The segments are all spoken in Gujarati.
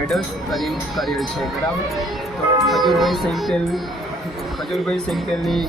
ટ્રેડર્સ કરીને કરેલ છે, બરાબર? તો ખજૂરભાઈ સિંગતેલ ખજૂરભાઈ સિંગતેલની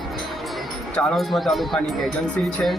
ચાણસ્મા તાલુકાની એજન્સી છે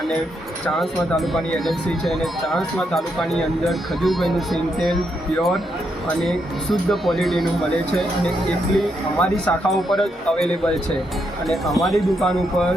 અને ચાણસમા તાલુકાની એજન્સી છે અને ચાણસમા તાલુકાની અંદર ખજૂરભાઈનું સિંગતેલ પ્યોર અને શુદ્ધ ક્વોલિટીનું મળે છે અને એટલી અમારી શાખા ઉપર જ અવેલેબલ છે અને અમારી દુકાન ઉપર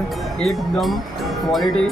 એકદમ ક્વોલિટી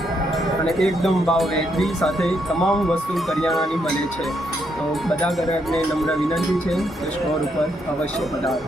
અને એકદમ ભાવ વેચવી સાથે તમામ વસ્તુ કરિયાણાની મળે છે. તો બધા ગ્રાહકને નમ્ર વિનંતી છે કે સ્ટોર ઉપર અવશ્ય પધારો.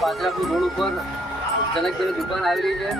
પાદરાપુર રોડ ઉપર જનકભાઈની દુકાન આવેલી છે.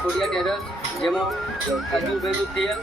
ખોડિયા ટેરસ, જેમાં ખજૂરભાઈનું તેલ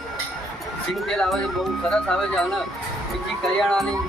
સિંગ તેલ આવે છે, બહુ સરસ આવે છે. અને બીજી કરિયાણાની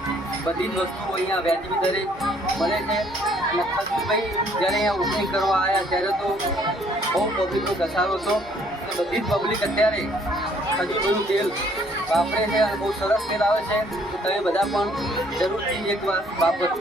બધી જ વસ્તુઓ અહીંયા વ્યાજબી દરે મળે છે. અને ખજુભાઈ જ્યારે અહીંયા ઓપનિંગ કરવા આવ્યા ત્યારે તો બહુ પબ્લિકનો ઘસારો હતો તો બધી જ પબ્લિક અત્યારે ખજૂરભાઈનું તેલ. વાપરે છે અને બહુ સરસ તેલ આવે છે. તો તમે બધા પણ જરૂરથી એકવાર વાપરજો.